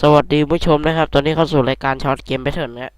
สวัสดีผู้ชมนะครับ ตอนนี้เข้าสู่รายการช็อตเกมแพทเทิร์นนะฮะ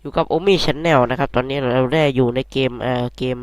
อยู่กับโอมี่ชแนลนะครับ ตอนนี้เราได้อยู่ในเกมเอ่อเกม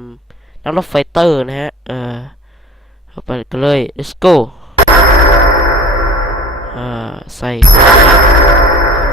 นักรบไฟเตอร์นะฮะเอ่อเข้าไปกันเลย let's go อ่าใส่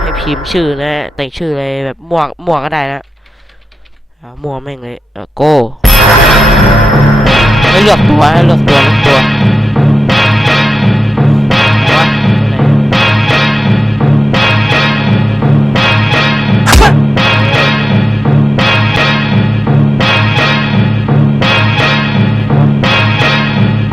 ให้พิมพ์ชื่อนะฮะแต่งชื่ออะไรแบบมั่วมั่วก็ได้นะอ่ามั่วแม่งเลยเอ่อ go ให้เลือกตัวให้เลือกตัวเลือกตัว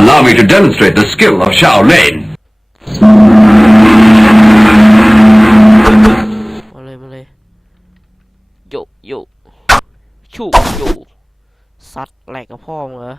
Allow me to demonstrate the skill of Shaolin. มาเลย มาเลย โยโยชูโยซัดแหลกกับพ่อมึงเหรอ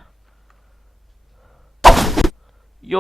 โย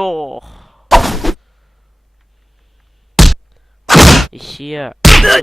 ไอเชี่ย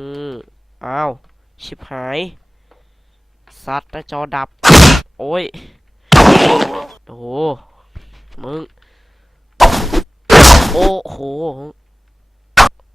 อืออ้าว ชิบหาย ซัดหน้าจอดับ โอ้ย โอ้ มึง โอ้โห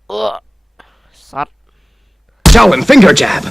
เออซัด Shaolin finger jab.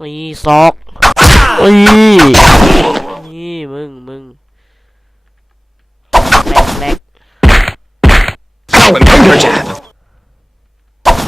นี่ซอกอุ้ยนี่มึงมึงแหลกแหลก Shaolin finger jab.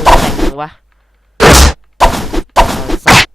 แหลกมึงวะเอาสัตว์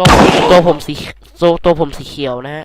ตัวตัวผมสีตัวตัวผมสีเขียวนะฮะ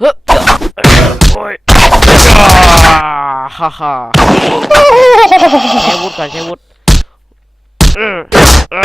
เฮ้ยโอ้ยอ่าฮ่าฮ่าใช้อาวุธก่อนใช้อาวุธเออเอ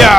อย่า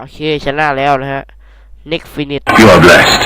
โอเคชนะแล้วนะฮะ next finish You are blessed.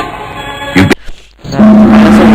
นะแล้วสู้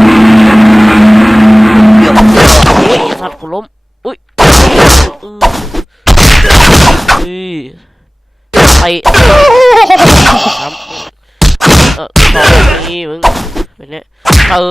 อุ้ยสัตว์กูล้มอุ้ย เฮ้ยไปครับเออตอนนี้มึงเป็นเนี่ยเออ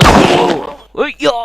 เฮ้ยยอ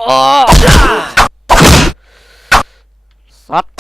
สัตว์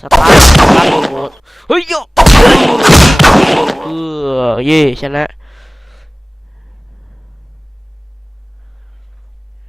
สตาร์ทสตาร์ทโหดเฮ้ยยอเออเย่ชนะ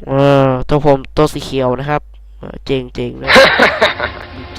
เออตัวผมตัวสีเขียวนะครับเออเจ๋งเจ๋งเลย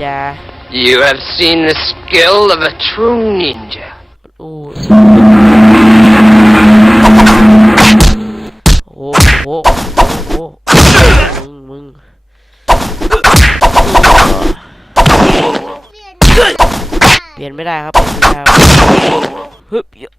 จ้า You have seen the skill of a true ninja. โอ้ยโอ้โหโอ้โหมึงมึงเปลี่ยนไม่ได้ครับเปลี่ยนไม่ได้ครับฮึบเยอะ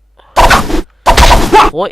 โอ้ย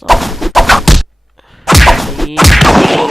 สองสี่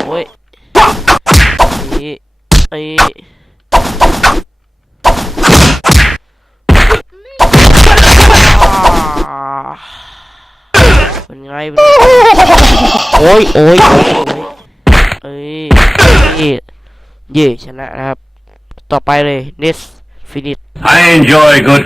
โอ้ยสี่สี่อ่าเป็ นไงเป็นไงโอ้ยโอ้ยโอ้ยเอ้ยเย่เย่ชนะครับ ต่อไปเลย next finish I enjoy good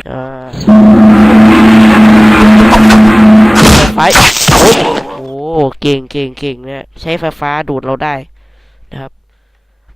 ไฟโอ้โอ้เก่งเก่งเก่งเนี่ยใช้ไฟฟ้าดูดเราได้นะครับ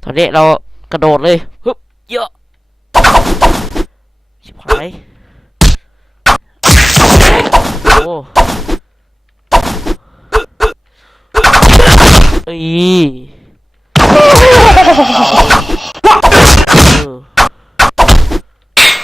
ตอนนี้เรากระโดดเลยฮึบเยอะชิบหายโอ้เอ้ยเออ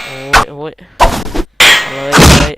โอ้ยโอ้ยเลยเลย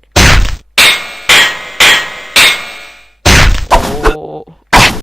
โอ้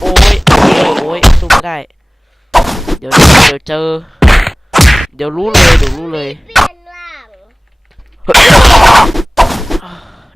โอ้ยโอ้ยโอ้ยสู้ไม่ได้ เดี๋ยวเดี๋ยวเจอ เดี๋ยวรู้เลยเดี๋ยวรู้เลยเปลี่ยนหลัง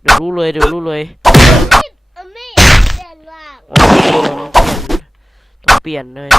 เดี๋ยวรู้เลยเดี๋ยวรู้เลยเอาไม่เปลี่ยนหลังโอ้โหต้องเปลี่ยนต้องเปลี่ยนเลย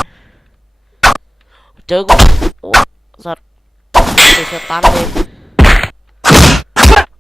เจอกูโอ้สัตว์ไปสตันเลย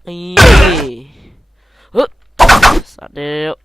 นี่เฮ้ยสัตว์เดียว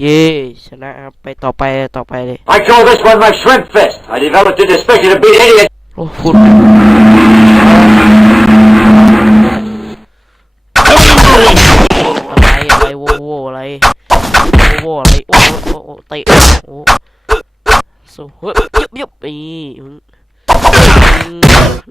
เย่ชนะครับไปต่อไปต่อไปเลย I call this one my shrimp fist. I developed it especially to beat idiots. โอ้พูดอะไรอะไรโวโวอะไรโวโวอะไรโอ้โหโอ้โหเตะโอ้โหสู้เฮ้ยยุบยุบอีมึงอืม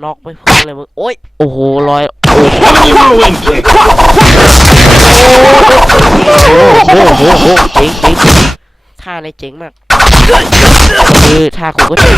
น็อกไปเพื่ออะไรมึงโอ้ยโอ้โหลอยโอ้โห Whirlwind kick. โอ้โหโอ้โหเจ๋งเจ๋งเจ๋งท่าในเจ๋งมากเออท่ากูก็เจ๋ง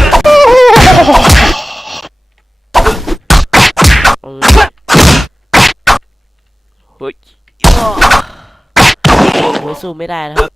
เฮ้ยโอ้ยสู้ไม่ได้นะครับ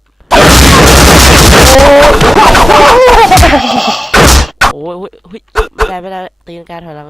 โอ้ยโอ้ยไม่ได้ไม่ได้ตีลังการถอยหลัง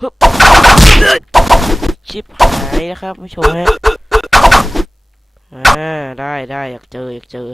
ฮึบชิปหายนะครับผู้ชมฮะ อ่าได้ได้อยากเจออยากเจอ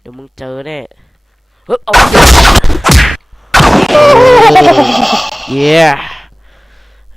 เดี๋ยวมึงเจอแน่ฮึบเอาเย้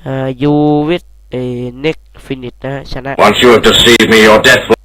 เอ่อ you with a neck finish นะฮะชนะ Once you have deceived me, your death will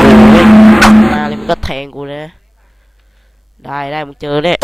โอ้ยมาเลยมันก็แทงกูเลยนะ ได้ได้มึงเจอเนี่ย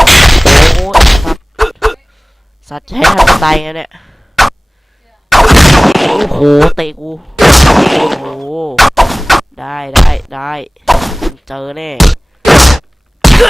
โอ้ยสัตว์สัตว์ใช้ทำตายไงเนี่ยโอ้โหเตะกู โอ้โห ได้ได้ได้เจอแน่โ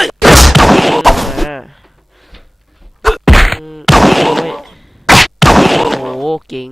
อ้โอ้โหเก่ง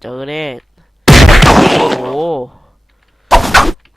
เจอแน่โอ้โห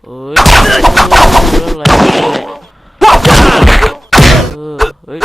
เฮ้ยเรื่องอะไรเนี่ยเออเฮ้ย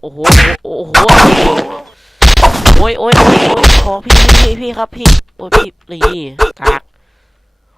โอ้โห โอ้โห โอ้โห โอ้ยโอ้ยโอ้ยโอ้ยขอ พี่พี่พี่ครับพี่โอ้ยพี่นี่กาก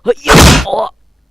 เฮ้ยโอ้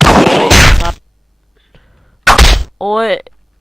โอ้ยสัตว์โอ้ย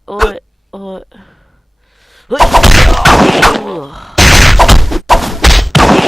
โอ้ยโอ้ยเฮ้ย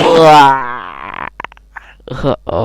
เออโอ้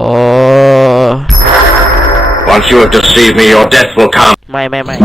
Once you have deceived me, your death will come. ไม่ไม่ไม่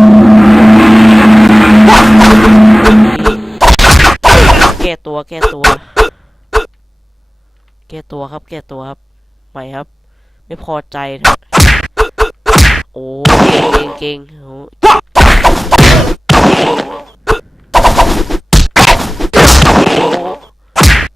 แก้ตัวแก้ตัว แก้ตัวครับ แก้ตัวครับไม่ครับ ไม่พอใจโอ้เก่งเก่งเก่งโอ้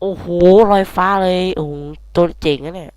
โอ้โหลอยฟ้าเลยโอ้โหตัวเจ๋งนะเนี่ย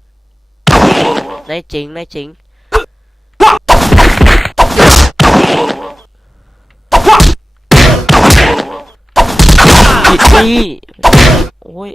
ได้เจ๋งได้เจ๋งผิดนี่โอ้ย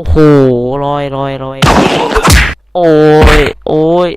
โอ้โหลอยลอยลอยโอ้ย โอ้ย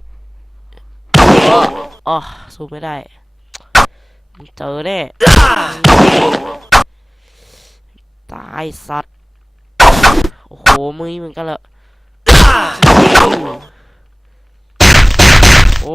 อ๋อสู้ไม่ได้ เจอแน่ ตายสัตว์ โอ้โหมึงเหมือนกันละโอ้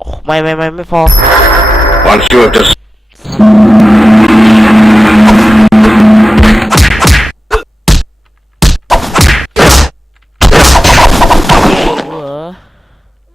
โอ้ไม่ไม่ไม่ไม่พอ Once you have deceived เหรอ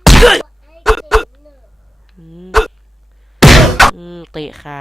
ไอ้เก่งเลยตะขา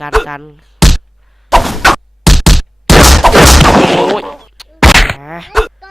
กันกันโอ้ยขา ไอ้โก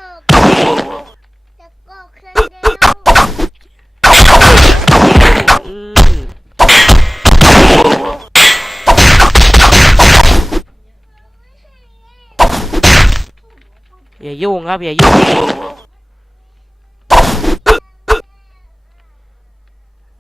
จะโกเคยเดียว อืม อย่ายุ่งครับอย่ายุ่ง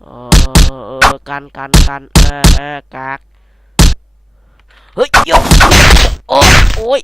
เออเออกันกันกันเออเออกากเฮ้ยโยโอ้โอ้ย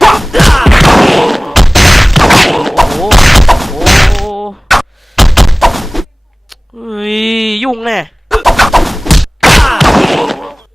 โอ้โหโอ้เฮ้ยยุ่งแน่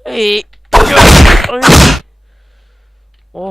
เฮ้ยโอ้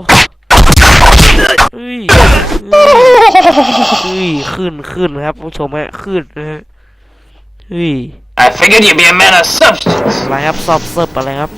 ฮ้ยขึ้นขึ้นครับผู้ชมฮะขึ้นนะฮะเฮ้ย I figured you'd be a man of substance. อะไรครับซอบเซิร์ฟอะไรครับ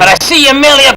But I see you merely a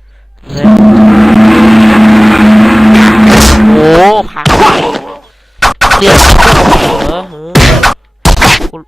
โอ้พังเรียกเหรอเออคุณ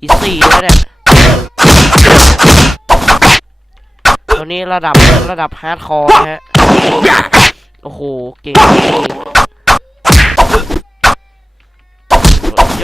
อีซี่เลยเนี่ยตัวนี้ระดับระดับฮาร์ดคอร์นะฮะ โอ้โห เก่งโย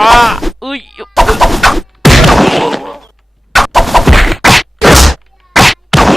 อะอุ้ยโ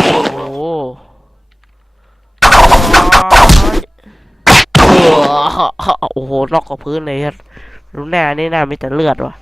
อ้โหโอ้โหนอกกับพื้นเลยครับรู้แน่นี่น่ามีแต่เลือดว่ะ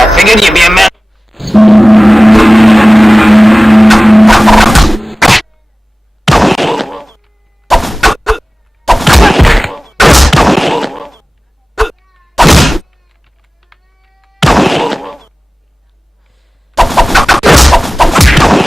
I figured you'd be a man.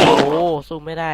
โอ้ สู้ไม่ได้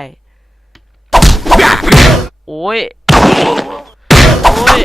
โอ้ย โอ้ย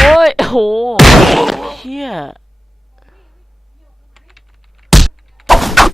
โอ้ย โหเชี่ย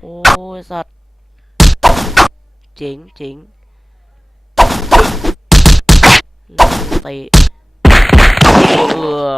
โอ้ยสัตว์เจ๋งเจ๋งเตะเออ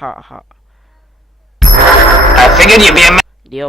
ฮะฮะ I figured you'd be a man. เดี๋ยว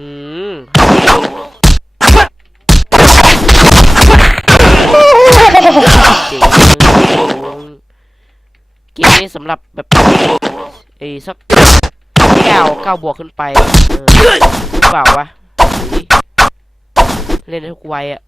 อืมเจ๋งเกมนี้สำหรับแบบไอ้สักเก้าเก้าบวกขึ้นไปเออหรือเปล่าวะเล่นได้ทุกวัยอะ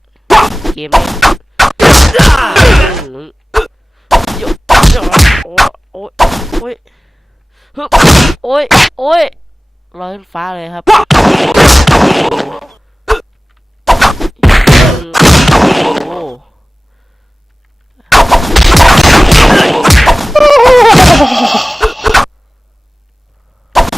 เกมนี้ โอ้โอ้ยโอ้ยฮึบโอ้ยโอ้ยลอยขึ้นฟ้าเลยครับโอ้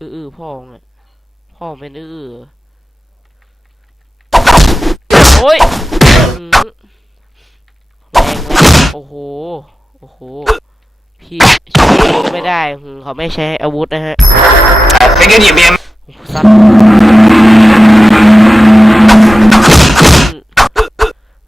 อื้อพ่อมึงพ่อเป็นอื้อโอ้ย โอ้โห โอ้โห พี่ใช้อาวุธก็ไม่ได้หืมเขาไม่ใช้อาวุธนะฮะ I figured you'd be a man. โอ้โหสัตว์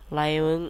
อะไรมึง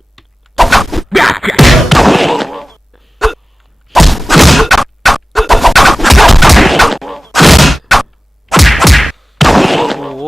โอ้โห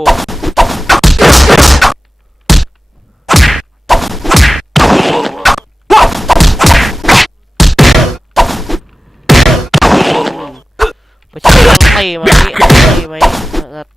ไปช่วยลองเตะไหมเตะไหมสัตว์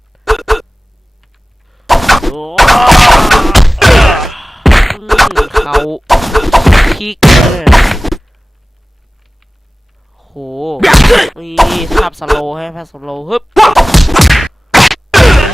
โอ้อืมเขาคิกเนี่ยโหนี่ภาพสโลให้ภาพสโลฮึบ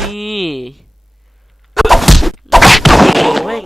นี่โอ้ย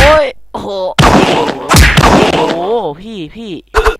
โอ้ยโอ้โหโอ้โหพี่พี่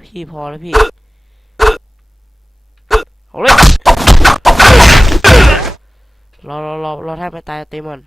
พี่พอแล้วพี่เอาเลย เราแทบไม่ตายเต็มมัน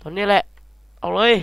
ตอนนี้แหละ เอาเลย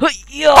เฮ้ยยา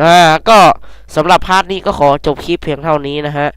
อ่าก็สำหรับพาร์ทนี้ก็ขอจบคลิปเพียงเท่านี้นะฮะ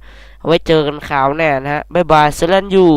ไว้เจอกันคราวหน้านะฮะ บ๊ายบายเซเลนยู